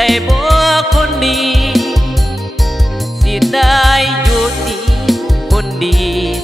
ได้บ่คนดีสิได้อยู่ที่คนดี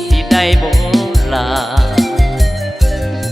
สิได้บ่ลา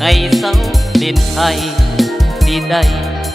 ให้เศร้าเล่นไทยสิได้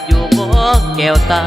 อยู่บ่แก้วตา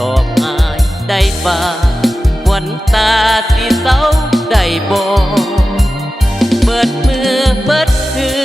ตอบอายได้บ่าวันตาสิเศร้าได้บ่เปิดมือเปิดคือ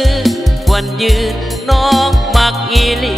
ควรยืนน้องมักอีหลี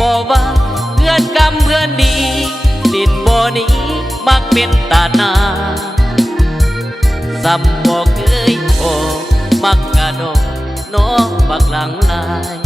บอกว่า อนกำเพื่อนดีลินบ่หนี้มักเป็นตาหนาซ้ำบอกเคยโอมักกระโดดน้องบักหลังลาย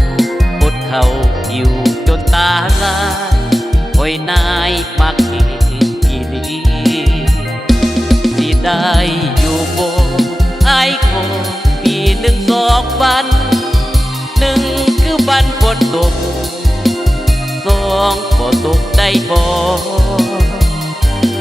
ปดเข่าอยู่จนตาลายโอ้ยนายมักอีอีหลีสิได้อยู่บ่ไอ้ายขอปีหนึ่งสองวัน องบ่ตกได้บ่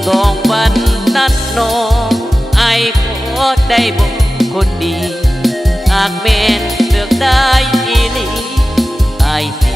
สองวันนั้นน้องไอายขอได้บ่คนดีหากแม่นเลือกได้อีหลีไอายสิ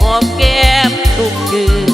หอมแก้มทุกคืน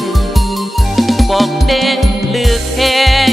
บอกเด้งเลือกแทง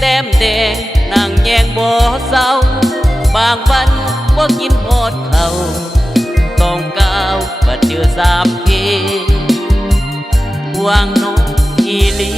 แต้มแดงนั่งแยงบ่เศร้า บางวันบ่กินหอดเขาต้องก้าวบัดเจอสามเพ วงน้องอีลี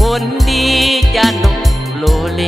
คนดีอย่าน้องโลเล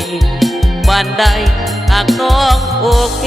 บ้านใดหากน้องโอเค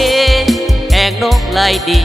แอกน้องไล่ดี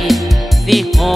สิหอ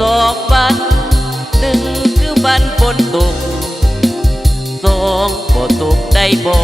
สองบันหนึ่งคือบันฝนตกสองบ่ตกได้บ่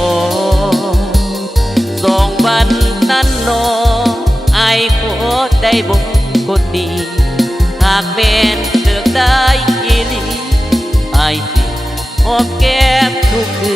สองบันนั้นนอไอ้ขอได้บ่คนดีหากแม่นเลือกได้อีหลีไอ้สิหอมแก้มทุกคืน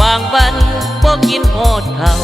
บางวันบ่กินหอดเขา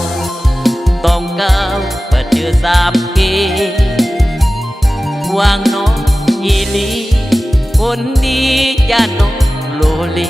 ต้องก้าวเปิดเจอสามเพวางน้องอีลีคนดีอย่าน้องโลเล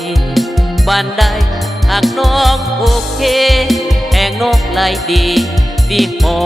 บ้านใดหากน้องโอเค แห่งนกไหลดีดีหอ